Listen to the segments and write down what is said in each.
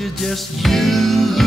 you just use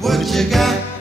what you got?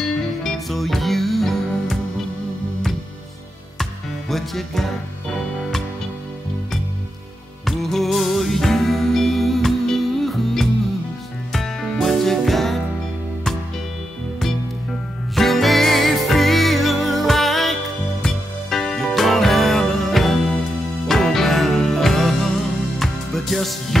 just you.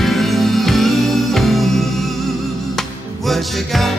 What you got?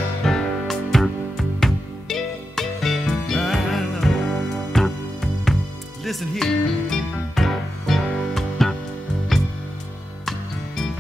Listen here.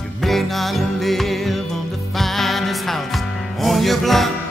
You may not live on the finest house on your block.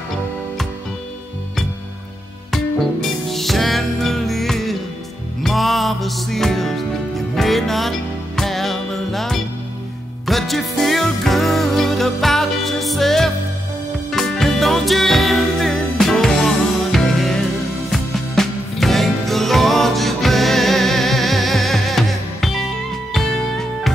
But you feel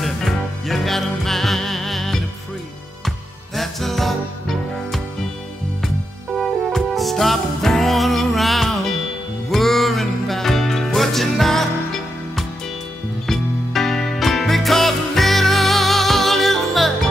you got a mind to free. That's a lot. Stop going around worrying what you're not. Because little is much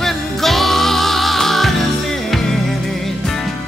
when God is in it.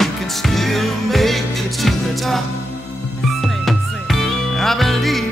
You can still make it to the top. I believe.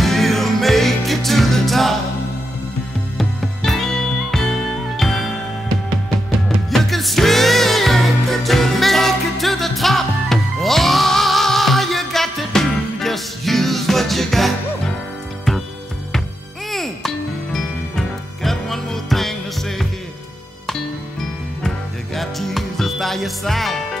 by your side.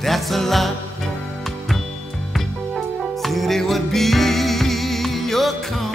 That's a lot. Soon it would be your calm.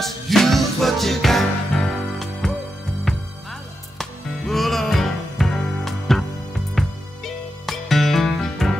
just use what you got. Well, uh,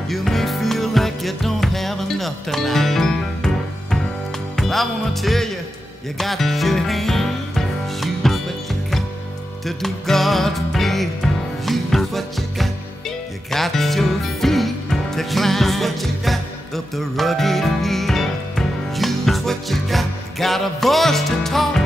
you may feel like you don't have enough tonight. But I want to tell you, you got your hands. Use what you got to do God's will. Use what you got. You got your feet to climb up the rugged hill got a voice to talk.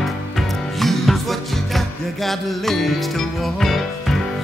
Use what you got. You got legs to walk.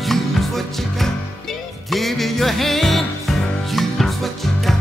Use what you got. Give you your hand, Use what you got.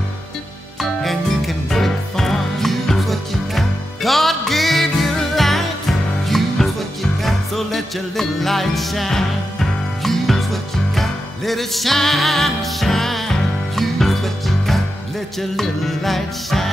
and you can work for. Use what you got. God gave you light, Use what you got. so let your little light shine. Use what you got. Let it shine, shine. Use what you got. Let your little light shine.